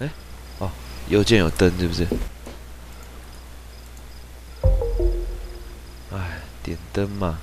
哎，哦，右键有灯是不是？哎，点灯嘛。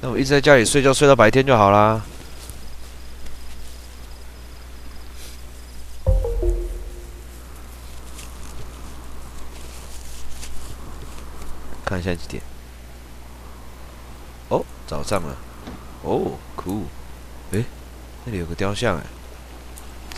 那我一直在家里睡觉，睡到白天就好啦。看一下几点？哦，早上了。哦，cool。哎，那里有个雕像哎，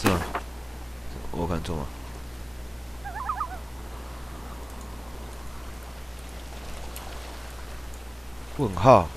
是吗？我敢做吗？问号。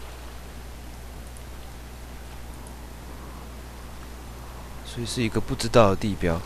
所以是一个不知道的地标。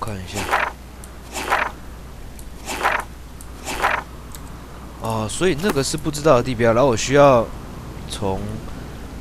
看一下。哦，所以那个是不知道的地标，然后我需要从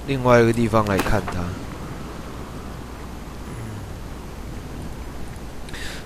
另外一个地方来看它。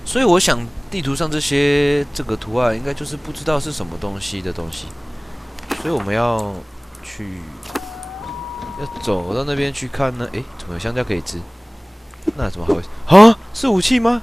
所以我想地图上这些这个图案应该就是不知道是什么东西的东西，所以我们要去要走到那边去看呢。诶，怎么有香蕉可以吃？那怎么好？啊，是武器吗？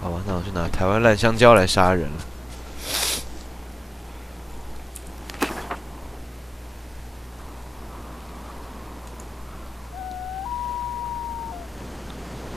好吧，那我就拿台湾烂香蕉来杀人了。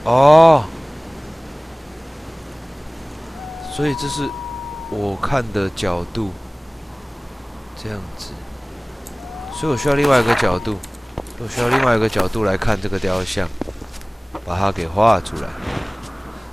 哦，所以这是我看的角度，这样子，所以我需要另外一个角度，我需要另外一个角度来看这个雕像，把它给画出来。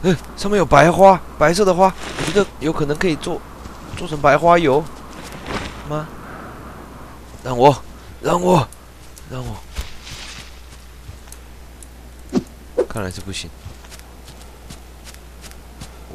嗯，上面有白花，白色的花，我觉得有可能可以做做成白花油吗？让我，让我，让我。看来是不行。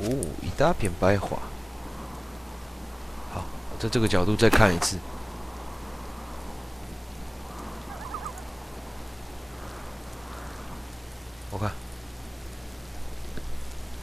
哦，一大片白花。好，在这个角度再看一次。我看，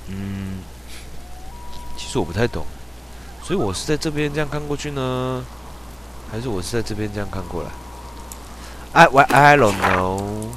嗯，其实我不太懂，所以我是在这边这样看过去呢，还是我是在这边这样看过来？I I don't know。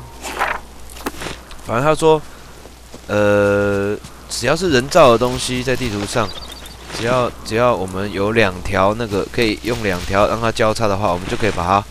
反正他说，呃，只要是人造的东西在地图上，只要只要我们有两条那个可以用两条让它交叉的话，我们就可以把它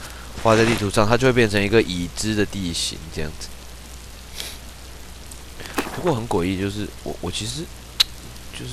画在地图上，它就会变成一个已知的地形这样子。不过很诡异，就是我我其实就是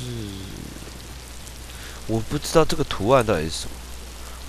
我不知道这个图案到底是什么，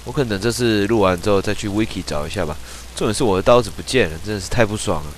我可能这次录完之后再去 wiki 找一下吧。重点是我的刀子不见了，真的是太不爽了，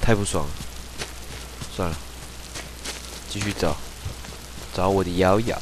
太不爽了。算了，继续找，找我的瑶瑶。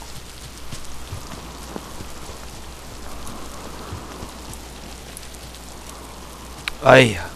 哎呀，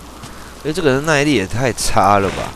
哎，这个人耐力也太差了吧！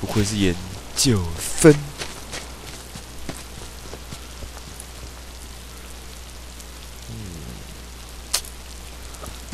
不愧是研究分。嗯，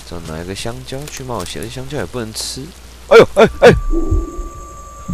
找哪一个香蕉去冒险？这香蕉也不能吃。哎呦，哎哎！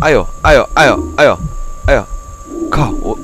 哎呦，哎呦，哎呦，哎呦，哎呦！靠，我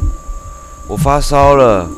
我发烧了，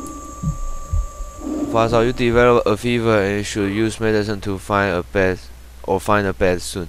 发烧。You develop a fever and should use medicine to find a bed or find a bed soon.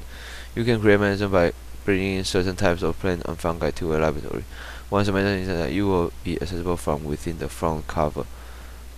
You can create medicine by bringing in certain types of plant and fungi to a laboratory. Once the medicine is that you will be accessible from within the front cover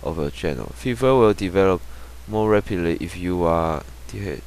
of a channel. Fever will develop more rapidly if you are dehydrated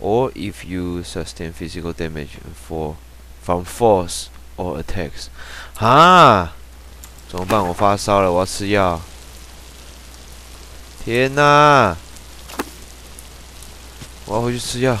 Or if you sustain physical damage for from force or attacks. 哈，怎么办？我发烧了，我要吃药。天哪！我要回去吃药。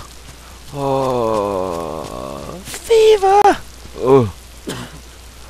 哦，fever！哦，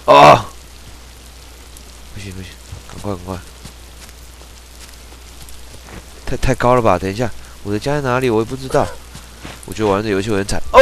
啊！不行不行，赶快赶快！太太高了吧？等一下，我的家在哪里？我也不知道。我觉得玩这游戏会很惨哦！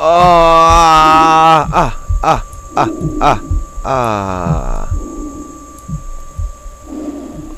啊啊啊啊啊啊！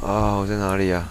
啊！我在哪里呀？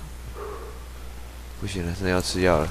不行了，真的要吃药了！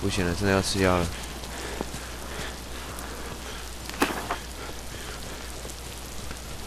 不行了，真的要吃药了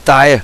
！Die!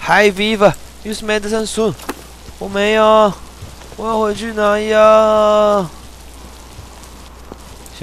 High fever! Use medicine soon! 我没有。我要回去拿药。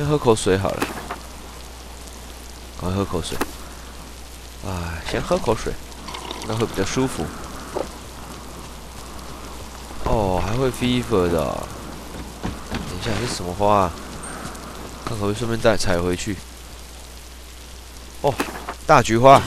先喝口水好了，赶快喝口水。哎，先喝口水，那会比较舒服。哦，还会 fever 的。等一下，这是什么花啊？看可不可以顺便带采回去。哦，大菊花，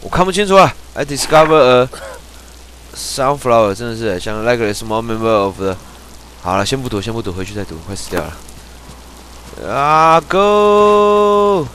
我看不清楚啊。I discover a sunflower，真的是像 like a small member of the。好了，先不读，先不读，回去再读，快死掉了。啊，Go！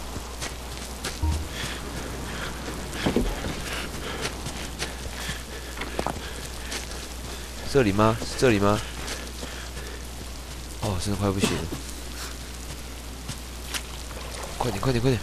这里吗？是这里吗？哦，真的快不行了！快点，快点，快点！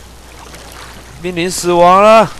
濒临死亡了！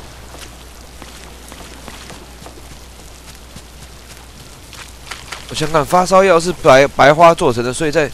我想看发烧药是白白花做成的，所以在。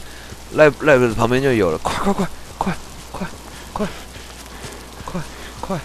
赖赖子旁边就有了，快快快快快快快快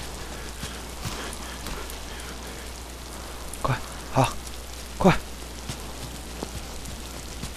快好快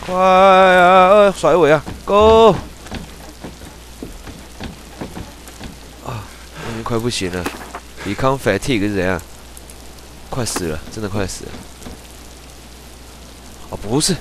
快啊！甩尾啊，Go！啊，已经快不行了，become fatigue 是怎样？快死了，真的快死了。哦，不是。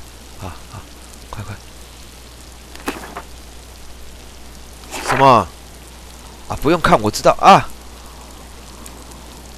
什么？啊，不用看，我知道啊！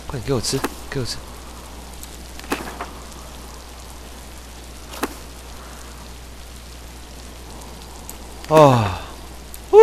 快点给我吃，给我吃！啊，呜，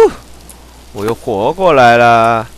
我又活过来了！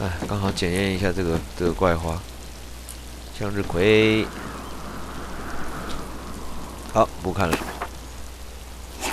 哎，刚好检验一下这个这个怪花，向日葵。好，不看了。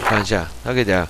看一下，它可以怎样？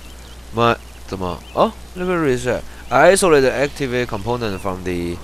么？怎么？哦，liver research isolate the active component from the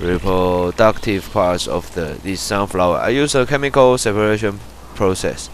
reproductive parts of the this sunflower. I use a chemical separation process.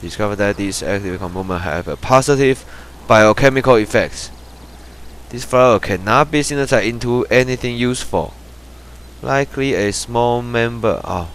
Discover that these active components have a positive biochemical effects. This flower cannot be synthesized into anything useful. Likely a small member 啊，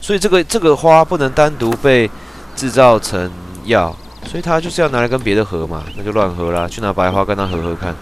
所以这个这个花不能单独被制造成药。 所以他就是要拿来跟别的合嘛，那就乱合啦。去拿白花跟他合合看，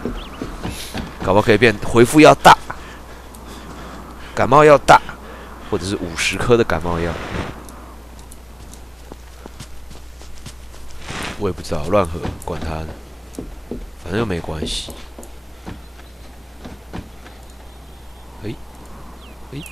搞不好可以变回复要大，感冒药大，或者是五十颗的感冒药。我也不知道，乱合，管他的，反正又没关系。诶，诶，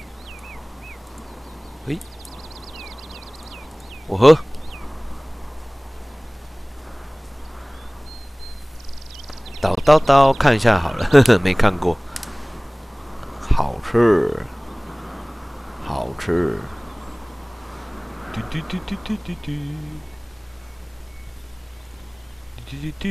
诶，我喝。叨叨叨，看一下好了，呵呵，没看过，好吃，好吃，嘟嘟嘟嘟嘟嘟。嘟，嘟嘟嘟，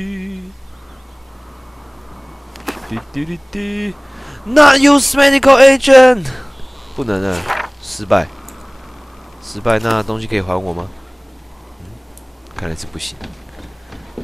嘟嘟嘟嘟，Not use medical agent，不能啊，失败，失败，那东西可以还我吗？嗯，看来是不行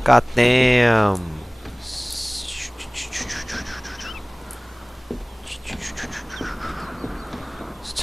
，God damn。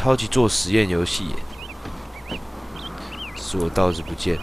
超级做实验游戏，是我刀子不见，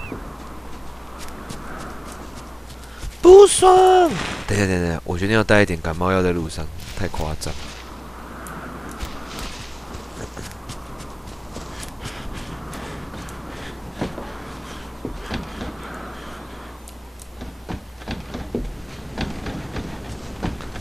不爽！等下等下，我决定要带一点感冒药在路上，太夸张。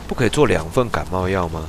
不可以做两份感冒药吗？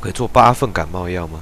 可以做八份感冒药吗？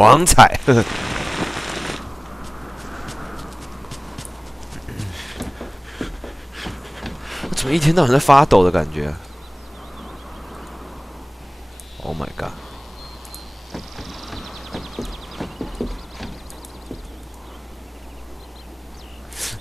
狂踩！我 怎么一天到晚在发抖的感觉？Oh my god！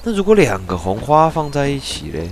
那如果两个红花放在一起嘞？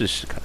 试试看。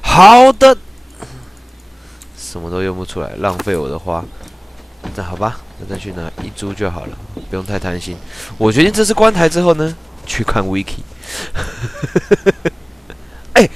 好的，什么都用不出来，浪费我的花。那好吧，那再去拿一株就好了，不用太贪心。我决定这次关台之后呢，去看 wiki。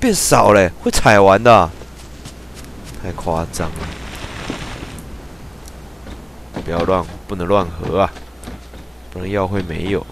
变少嘞，会踩完的，太夸张了！不要乱，不能乱合啊，不然药会没有。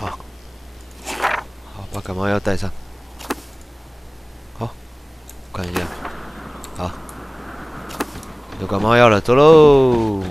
好，感冒药带上。好，看一下，好，有感冒药了，走喽。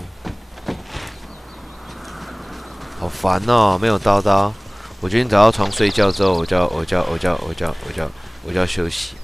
好烦哦，没有刀刀。我决定找到床睡觉之后，我就要我就要我就要我就要我就要我就要休息，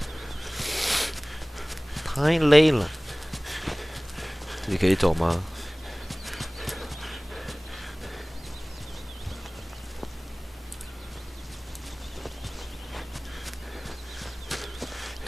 太累了。你可以走吗？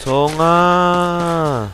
冲啊！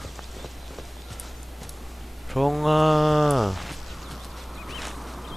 冲啊！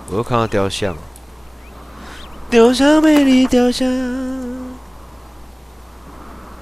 我又看到雕像。雕像美丽，雕像，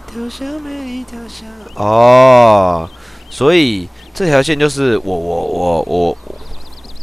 雕像美丽，雕像。哦，所以这条线就是我我我我，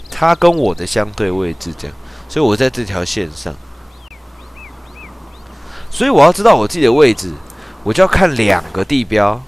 它跟我的相对位置这样，所以我在这条线上。所以我要知道我自己的位置，我就要看两个地标，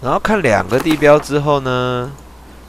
然后看两个地标之后呢，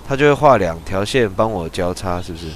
它就会画两条线帮我交叉，是不是？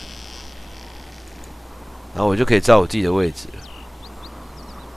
然后我就可以知道我自己的位置，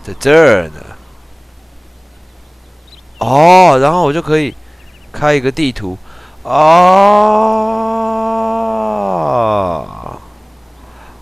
在这儿呢。哦，然后我就可以开一个地图。哦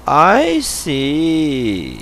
，I see。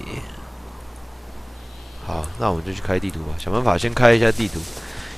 好，那我们就去开地图吧，想办法先开一下地图，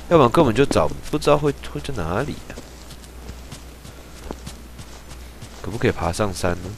要不然根本就找不知道会会在哪里呀。可不可以爬上山呢？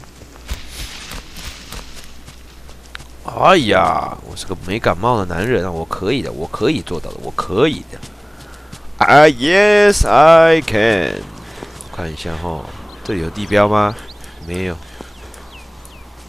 哎呀，我是个没感冒的男人啊！我可以的，我可以做到的，我可以的。啊，Yes I can。看一下哈，这里有地标吗？没有。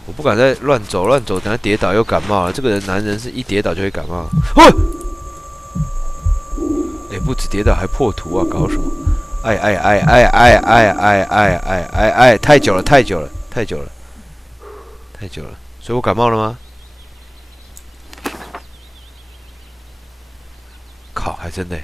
我不敢再乱走，乱走等下跌倒又感冒了。这个人男人是一跌倒就会感冒。喂！哎，不止跌倒还破图啊！搞什么？哎哎哎哎哎哎哎哎哎哎！太久了，太久了，太久了，太久了。所以我感冒了吗？靠，还真的，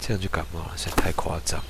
这样就感冒了，实在太夸张。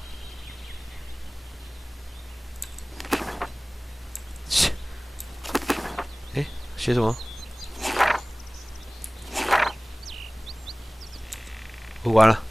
切，哎，写什么？不完了。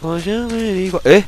光线美丽光，哎，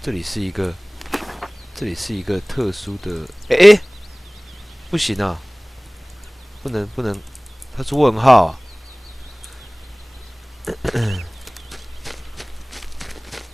这里是一个，这里是一个特殊的，哎，不行啊，不能不能。它是问号啊，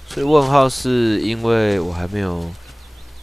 所以问号是因为我还没有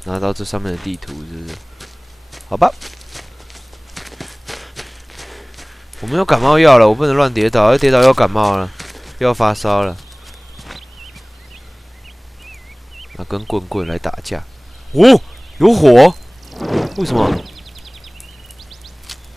拿到这上面的地图，是不是？好吧，我没有感冒药了，我不能乱跌倒，要跌倒又感冒了，又要发烧了。那跟棍棍来打架，哦，有火，为什么？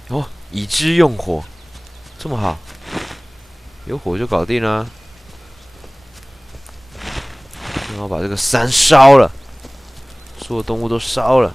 哦。已知用火，这么好，有火就搞定了。然后把这个山烧了，所有动物都烧了。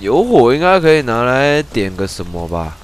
有火应该可以拿来点个什么吧？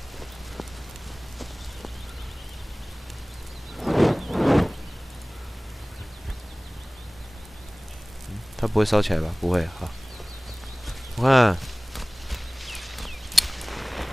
它不会烧起来吧？不会，好。我看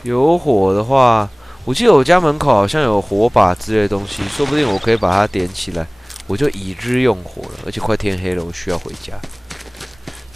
有火的话，我记得我家门口好像有火把之类的东西，说不定我可以把它点起来，我就已知用火了。而且快天黑了，我需要回家。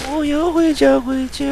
我要回家，回家，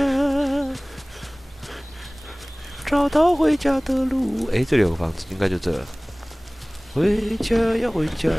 找到回家的路。哎，这里有个房子，应该就这。回家要回家。